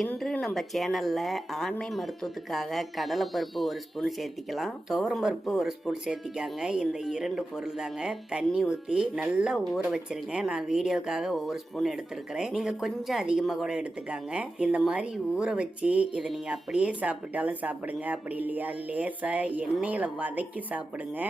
இன்று நம்ம சேனல்ல ஆண்மை மருத்துவத்துக்காக கடலைப்பருப்பு ஒரு ஸ்பூன் சேர்த்திக்கலாம். துவரம் பருப்பு ஒரு ஸ்பூன் சேர்த்திக்காங்க. இந்த இரண்டு பொருள் தாங்க. தண்ணி ஊற்றி நல்லா ஊற வச்சிருங்க. நான் வீடியோக்காக ஒவ்வொரு ஸ்பூன் எடுத்திருக்கிறேன். நீங்க கொஞ்சம் அதிகமாக கூட எடுத்துக்காங்க. இந்த மாதிரி ஊற வச்சு இதை நீங்க அப்படியே சாப்பிட்டாலும் சாப்பிடுங்க. அப்படி இல்லையா? லேசா எண்ணெயில வதக்கி சாப்பிடுங்க.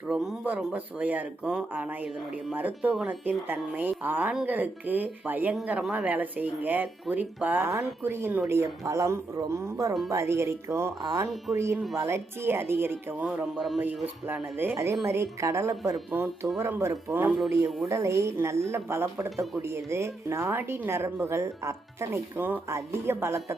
ரொம்ப ரொம்ப சுவையா இருக்கும். ஆனா இதனுடைய மருத்துவ குணத்தின் தன்மை ஆண்களுக்கு பயங்கரமா வேலை செய்யுங்க. குறிப்பா ஆண்குறியினுடைய பலம் ரொம்ப ரொம்ப அதிகரிக்கும். ஆண்குறியின் வளர்ச்சியை அதிகரிக்கவும் ரொம்ப ரொம்ப யூஸ்ஃபுல்லானது அதே மாதிரி கடலை பருப்பும் துவரம் பருப்பும் நம்மளுடைய உடலை நல்ல பலப்படுத்தக்கூடியது. நாடி நரம்புகள் அத்தனைக்கும் அதிக பலத்தை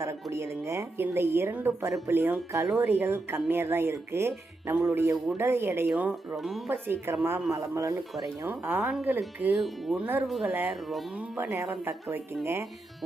தரக்கூடியதுங்க. இந்த இரண்டு பருப்புலையும் கலோரிகள் கம்மியாக தான் இருக்கு. நம்மளுடைய உடல் எடையும் ரொம்ப சீக்கிரமாக மலமலன்னு குறையும். ஆண்களுக்கு உணர்வுகளை ரொம்ப நேரம் தக்க வைக்குங்க.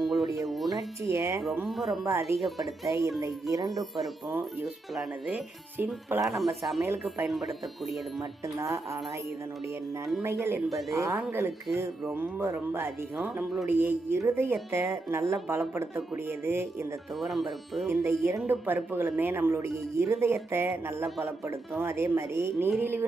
உங்களுடைய உணர்ச்சியை ரொம்ப ரொம்ப அதிகப்படுத்த இந்த இரண்டு பருப்பும் யூஸ்ஃபுல்லானது சிம்பிளாக நம்ம சமையலுக்கு பயன்படுத்தக்கூடியது மட்டும்தான். ஆனால் இதனுடைய நன்மைகள் என்பது ஆண்களுக்கு ரொம்ப ரொம்ப அதிகம். நம்மளுடைய இருதயத்தை நல்லா பலப்படுத்தக்கூடியது இந்த துவரம் பருப்பு. இந்த இரண்டு பருப்புகளுமே நம்மளுடைய இருதயத்தை நல்லா பலப்படுத்தும். அதே மாதிரி நீரிழிவு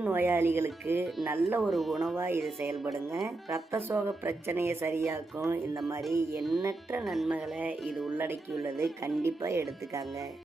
நோயாளிகளுக்கு நல்ல ஒரு உணவாக இது செயல்படுங்க. ரத்த சோக பிரச்சனையை சரியாக்கும். இந்த மாதிரி எண்ணற்ற நன்மைகளை இது உள்ளடக்கியுள்ளது. கண்டிப்பாக எடுத்துக்காங்க.